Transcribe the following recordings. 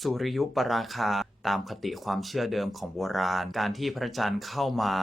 สุริยุปราคาตามคติความเชื่อเดิมของโบราณ การที่พระจันทร์เข้ามา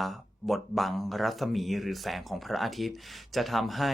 บดบังรัศมีหรือแสงของพระอาทิตย์ จะทำให้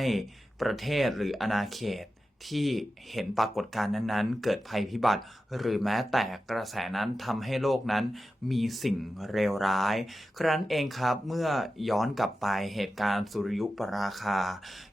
ประเทศหรืออาณาเขต ที่เห็นปรากฏการณ์นั้นๆ เกิดภัยพิบัติ หรือแม้แต่กระแสนั้นทำให้โลกนั้นมีสิ่งเลวร้าย ครั้นเองครับเมื่อย้อนกลับไปเหตุการณ์สุริยุปราคา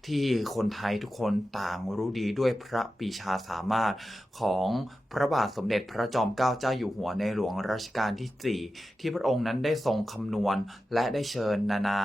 ที่คนไทยทุกคนต่างรู้ดีด้วยพระปีชาสามารถของพระบาทสมเด็จพระจอมเกล้าเจ้าอยู่หัวในหลวงรัชกาลที่ 4 ที่พระองค์นั้นได้ทรงคำนวณและได้เชิญนานา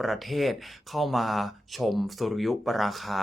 ประเทศเข้ามาชมสุริยุปราคา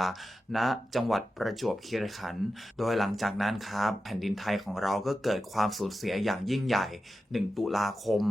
ณจังหวัดประจวบคีรีขันธ์โดยหลังจากนั้นครับ แผ่นดินไทยของเราก็เกิดความสูญเสียอย่างยิ่งใหญ่ 1 ตุลาคม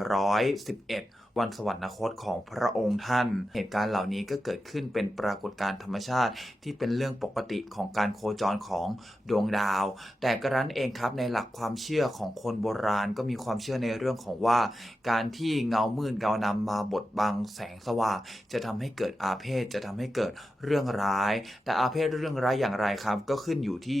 2411 วันสวรรคตของพระองค์ท่าน เหตุการณ์เหล่านี้ก็เกิดขึ้นเป็นปรากฏการณ์ธรรมชาติ ที่เป็นเรื่องปกติของการโคจรของดวงดาว แต่กระนั้นเองครับในหลักความเชื่อของคนโบราณก็มีความเชื่อในเรื่องของว่า การที่เงามืดเงานำมาบดบังแสงสว่างจะทำให้เกิดอาเพศจะทำให้เกิดเรื่องร้าย แต่อาเพศเรื่องร้ายอย่างไรครับ ก็ขึ้นอยู่ที่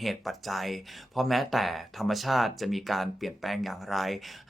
เหตุปัจจัย เพราะแม้แต่ธรรมชาติจะมีการเปลี่ยนแปลงอย่างไร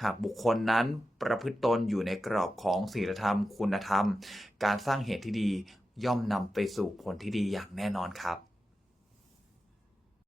หากบุคคลนั้นประพฤติตนอยู่ในกรอบของศีลธรรม คุณธรรม การสร้างเหตุที่ดีย่อมนำไปสู่ผลที่ดีอย่างแน่นอนครับ